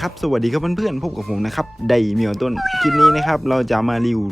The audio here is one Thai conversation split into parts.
ครับ สวัสดีครับเพื่อนๆพบกับผมนะครับไดเมียวต้น คลิปนี้นะครับเราจะมารีวิว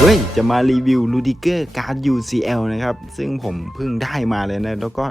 เฮ้ยจะมารีวิวลูดิเกอร์การ์ด UCL นะครับ ซึ่งผมเพิ่งได้มาเลยนะ แล้วก็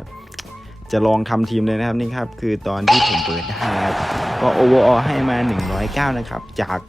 จะลองทำทีมเลยนะครับนี่ครับ คือตอนที่ผมเปิดได้นะครับก็โอเวอร์ออให้มา 109 นะครับ จาก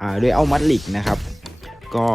อ่าด้วยเอามัดลิกนะครับ ก็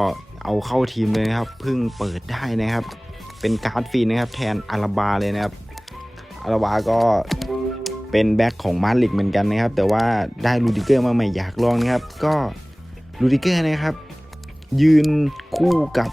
เอาเข้าทีมเลยนะครับเพิ่งเปิดได้นะครับ เป็นการ์ดฟรีนะครับ แทนอาราบาเลยนะครับอาราบาก็ เป็นแบ็คของมาดริดเหมือนกันนะครับ แต่ว่าได้ลูดิเกอร์มาใหม่อยากลองนะครับ ก็ลูดิเกอร์นะครับ ยืนคู่กับ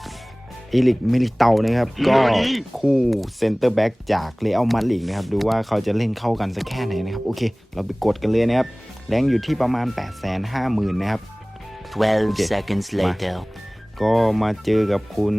เอลิกเมลิเตานะครับ ก็คู่เซนเตอร์แบ็กจากเรอัลมาดริดนะครับ ดูว่าเขาจะเล่นเข้ากันสักแค่ไหนนะครับ โอเค เราไปกดกันเลยนะครับ แรงอยู่ที่ประมาณ 8 5 0 0 0 0 นะครับ12 Okay. seconds later. ก็มาเจอกับคุณ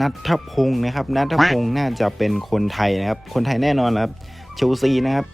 นัทพงศ์นะครับนัทพงศ์น่าจะเป็นคนไทยนะครับ คนไทยแน่นอนครับ เชลซีนะครับ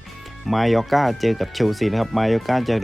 มายอร์กาเจอกับเชลซีนะครับ มายอร์กาจาก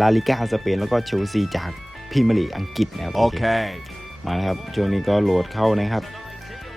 ลาลิก้าสเปนแล้วก็เชลซีจากพรีเมียร์ลีกอังกฤษนะครับ โอเค Okay. มานะครับ ช่วงนี้ก็โหลดเข้านะครับ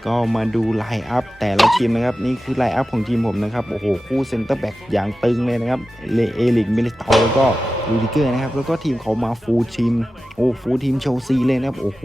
ก็มาดูไลน์อัพแต่ละทีมนะครับ นี่คือไลน์อัพของทีมผมนะครับ โอ้โห คู่เซนเตอร์แบ็กอย่างตึงเลยนะครับ เลเอลิกเมลิเตาแล้วก็ลูดิเกอร์นะครับ แล้วก็ทีมเขามาฟูลทีม โอ้ ฟูลทีมเชลซีเลยนะครับ โอ้โห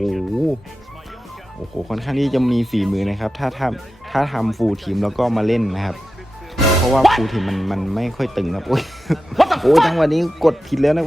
โอ้โห ค่อนข้างที่จะมีฝีมือนะครับ ถ้าทำถ้าทำฟูลทีมแล้วก็มาเล่นนะครับ เพราะว่าฟูลทีมมันมันไม่ค่อยตึงนะครับ โอ้ยโอ้ยจังหวะนี้กดผิดแล้วนะ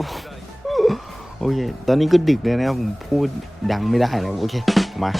โอเค ตอนนี้ก็ดึกเลยนะครับผมพูดดังไม่ได้นะครับโอเค มา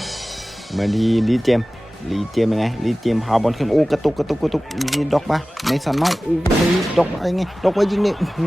เหมือนที่ลีเจมส์ลีเจมส์ยังไงลีเจมส์พาบอลขึ้นโอ้กระตุกกระตุกกระตุกนี่ดอกปะในสันเมาโอ้ยดอกปะยังไงดอกปะยิงเลยโอ้โห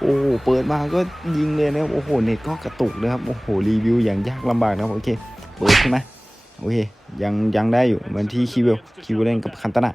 โอ้โหเปิดมาก็ยิงเลยนะครับโอ้โหเน็ตก็กระตุกนะครับโอ้โหรีวิวอย่างยากลำบากนะครับโอเคเปิดใช่ไหมโอเคยังยังได้อยู่เหมือนที่คิวเวลคิวเวลเล่นกับคันตนา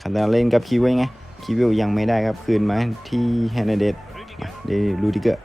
คันตาเล่นกับคิวไงคิวเวยังไม่ได้ครับคืนมาที่แฮนเดตมาเดลูดิเกอร์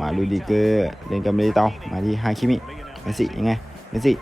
มาลูดิเกอร์เล่นกับเมริเตามาที่ฮาคิมิเมสซี่ยังไงเมสซี่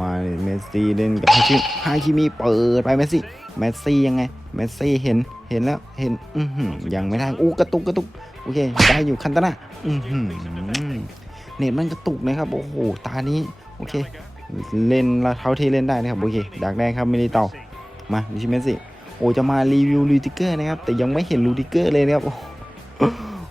มาเมสซี่เล่นกับฮาคิมิฮาคิมิเปิดไปเมสซี่เมสซี่ยังไงเมสซี่เห็นเห็นแล้วเห็นอืยังไม่ได้อู้กระตุกกระตุกโอเคได้อยู่คันตนาอืเน็ตมันกระตุกนะครับโอ้โหตานี้โอเคเล่นเท่าที่เล่นได้นะครับโอเคดักได้ครับเมริเตา มาดิชิเมสซี่โอ้จะมารีวิวลูดิเกอร์นะครับ แต่ยังไม่เห็นลูดิเกอร์เลยนะครับ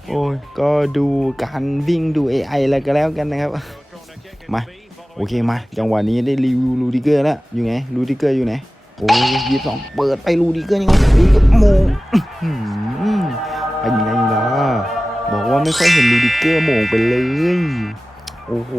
โอ้ยก็ดูการวิ่งดู AI อะไรก็แล้วกันนะครับ มาโอเคมาจังหวะนี้ได้รีวิวลูดิเกอร์แล้วอยู่ไหนลูดิเกอร์อยู่ไหนโอ้ยยี่สองเปิดไปลูดิเกอร์ยังไงลูดิเกอร์โมงเป็นไงล่ะบอกว่าไม่ค่อยเห็นลูดิเกอร์โมงไปเลย โอ้โห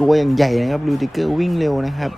ตัวอย่างใหญ่นะครับลูดิเกอร์วิ่งเร็วนะครับ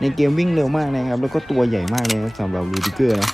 ในเกมวิ่งเร็วมากนะครับ แล้วก็ตัวใหญ่มากเลยนะสำหรับลูดิเกอร์นะ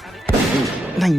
นี่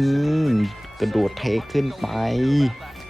กระโดดเทคขึ้นไป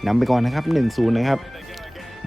นำไปก่อนนะครับ 1-0 นะครับ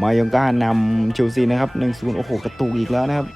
มายองก้านำเชลซีนะครับ 1-0 โอ้โห กระตุกอีกแล้วนะครับ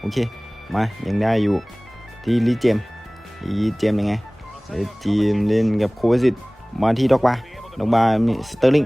โอเค มา ยังได้อยู่ ที่ลีเจมลีเจมยังไงลีเจมเล่นกับโควาซิตมาที่ด็อกบาด็อกบามีสเตอร์ลิง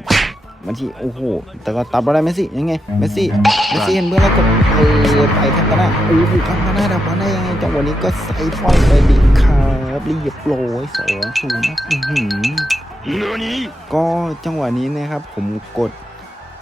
มาที่โอ้โห แต่ก็ตัดบอลได้เมสซี่ยังไงเมสซี่เมสซี่เห็นเพื่อนแล้วก็เปิดไปคันตานาโอ้โหคันตานาดับบอลได้ยังไงจังหวะนี้ก็ใส่ฟอยไปดิครับเรียบร้อยสองศูนย์นะอื้อหือก็จังหวะนี้นะครับ ผมกด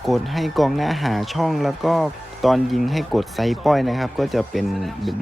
กดให้กองหน้าหาช่องแล้วก็ตอนยิงให้กดไซป้อยนะครับ ก็จะเป็น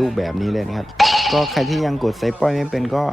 รูปแบบนี้เลยนะครับ ก็ใครที่ยังกดไซป้อยไม่เป็นก็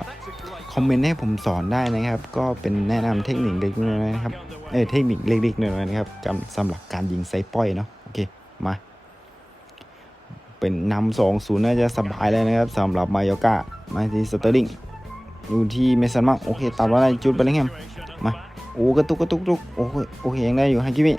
คอมเมนต์ให้ผมสอนได้นะครับ ก็เป็นแนะนำเทคนิคเล็กน้อยนะครับ เออเทคนิคเล็กๆหน้อยนะครับกำสำหรับการยิงไซป้อยเนาะโอเคมาเป็นนำสองศูนย์น่าจะสบายเลยนะครับสำหรับมายอกามาที่สเตอร์ลิงอยู่ที่เมสันมาโอเคตัดว่าอะไรจุดไปเลยแฮมมาโอ้กระตุกกระตุกตุกโอ้ยโอเคยังได้อยู่ฮากิมิ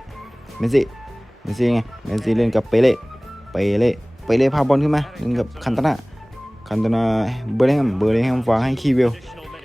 เมซี่เมซี่ไงเมซี่เล่นกับเปเล่เปเล่เปเล่พาบอลขึ้นมาเล่นกับคันตนาคันตนาเบอร์เรมเบอร์เรมฝากให้คีเวล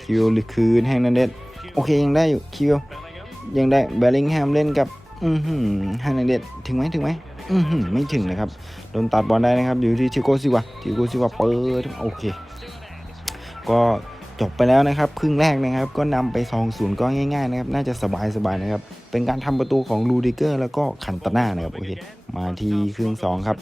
คีเวลหรือคืนให้นันเดสโอเคยังได้อยู่คีเวล ยังได้เบลลิงแฮมเล่นกับอือหือให้นันเดสถึงไหมถึงไหมอือหือไม่ถึงนะครับโดนตัดบอลได้นะครับ อยู่ที่ทิโกซิวะทิโกซิวะเปิดโอเค ก็จบไปแล้วนะครับครึ่งแรกนะครับ ก็นำไป2 0ก็ง่ายๆนะครับน่าจะสบายๆนะครับ เป็นการทำประตูของลูดิเกอร์ แล้วก็คันตาน่านะครับโอเคมาที่ครึ่ง2ครับ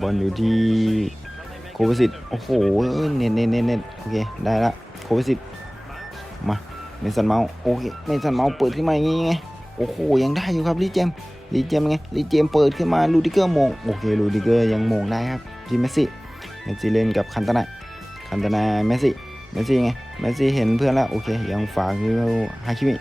บอลอยู่ที่โควิสิตโอ้โหเน็ตเน็ตเน็ตเน็ตโอเคได้ละโควิสิตมา เมสันเมาส์โอเคเมสันเมาส์เปิดขึ้นมาอย่างงี้ไงโอ้โหยังได้อยู่ครับลีเจมลีเจมไงลีเจมเปิดขึ้นมาลูดิเกอร์มงโอเคลูดิเกอร์ยังมงได้ครับทีเมสซี่เมสซี่เล่นกับคันตนาคันตนาเมสซี่เมสซี่ไงเมสซี่เห็นเพื่อนแล้วโอเคยังฝากคือฮาคิมิ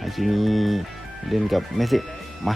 ฮาคิมิเล่นกับเมสซี่มา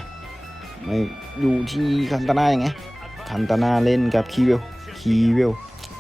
ไม่อยู่ที่คันตนาอย่างไงคันตนาเล่นกับคีเวลคีเวล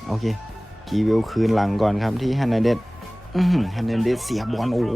โอเคคีเวลคืนหลังก่อนครับที่ฮันนาเดส ฮันนเดสเสียบอลโอ้โห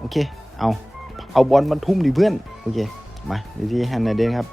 โอเค เอาเอาบอลมาทุ่มดิเพื่อน โอเค มาดูที่ฮันนเดสครับ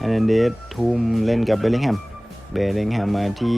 ฮันนเดสทุ่มเล่นกับเบลลิงแฮมเบลลิงแฮมมาที่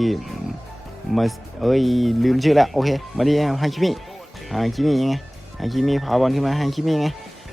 มาเอ้ยลืมชื่อแล้วโอเค มาที่ฮาคิมิฮาคิมิยังไงฮาคิมิพาบอลขึ้นมาฮาคิมิยังไง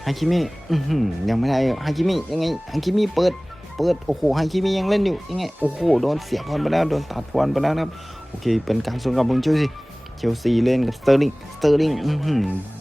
ฮาคิมิอื้อหือยังไม่ได้ฮาคิมิยังไงฮาคิมิเปิดเปิดโอ้โหฮาคิมิยังเล่นอยู่ยังไงโอ้โหโดนเสียบอลไปแล้วโดนตัดบอลไปแล้วนะครับโอเคเป็นการสวนกลับของเชลซี เชลซีเล่นกับสเตอร์ลิงสเตอร์ลิง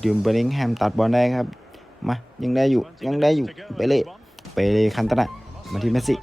ดียมเบลลิงแฮมตัดบอลได้ครับ มายังได้อยู่ยังได้อยู่เปเล่เปเล่คันตนะมาที่เมสซี่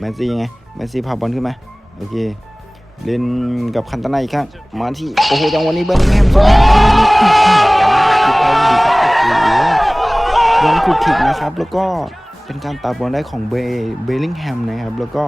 เมสซี่ยังไงเมสซี่พาบอลขึ้นมาโอเคเล่นกับคันตนาอีกครั้งมาที่โอ้โหจังหวะนี้เบลลิงแฮมส่งบอลคุกคิกนะครับ แล้วก็เป็นการตัดบอลได้ของเบเบลลิงแฮมนะครับ แล้วก็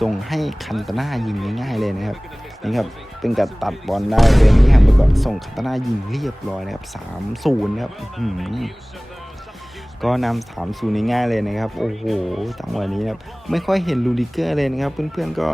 ส่งให้คันตนายิงง่ายๆเลยนะครับนี่ครับ เป็นการตัดบอลได้เบลลิงแฮมแล้วก็ส่งคันตาน่ายิงเรียบร้อยนะครับสามศูนย์ครับอื้อหือก็นำสามศูนย์ง่ายเลยนะครับ โอ้โหจังหวะนี้ครับไม่ค่อยเห็นลูดิเกอร์เลยนะครับ เพื่อนๆก็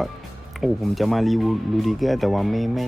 โอ้ผมจะมารีวิวลูดิเกอร์แต่ว่าไม่ไม่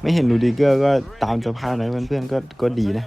ไม่เห็นลูดิเกอร์ก็ตามสภาพนะเพื่อนๆก็ก็ดีนะ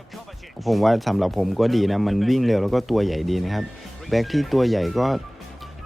ผมว่าสำหรับผมก็ดีนะ มันวิ่งเร็วแล้วก็ตัวใหญ่ดีนะครับ แบ็คที่ตัวใหญ่ก็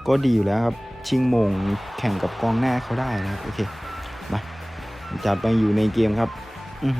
ก็ดีอยู่แล้วครับ ชิงมงแข่งกับกองหน้าเขาได้นะครับโอเค จัดไปอยู่ในเกมครับ อือ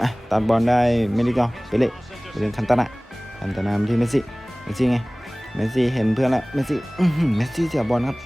อะตัดบอลได้ไม่ได้ก็ไปเลยไปเล่นคันตนะคันตนามที่เมสซี่เมสซี่ไงเมสซี่เห็นเพื่อนแล้วเมสซี่อือเมสซี่เสียบอลครับ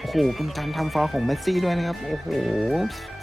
โอ้โหเป็นการทำฟาวของเมสซี่ด้วยนะครับโอ้โห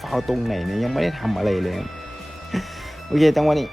ฟาวตรงไหนเนี่ยยังไม่ได้ทำอะไรเลยโอเคจังหวะนี้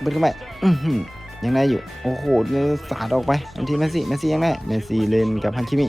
เบิดเข้าไปอื้อหือยังได้อยู่ โอ้โหเนี่ยสาดออกไปอันทีเมสซี่ เมสซี่ยังได้เมสซี่เล่นกับฮันคิมิ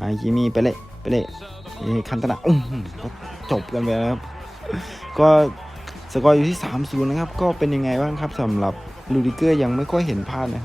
ฮันคิมิไปเลย ไปเลยคันตนะอื้อหือก็ จบกันไปแล้วครับ ก็สกอร์อยู่ที่3 0นะครับ ก็เป็นยังไงบ้างครับสำหรับลูดิเกอร์ยังไม่ค่อยเห็นพลาดนะ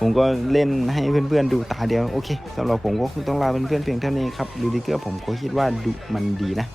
ผมก็เล่นให้เพื่อนๆดูตาเดียว โอเคสำหรับผมก็คงต้องลาเพื่อนๆเพียงเท่านี้ครับลูดิเกอร์ผมก็คิดว่าดูมันดีนะ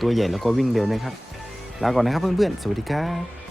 ตัวใหญ่แล้วก็วิ่งเร็วนะครับลาก่อนนะครับเพื่อนๆ สวัสดีครับ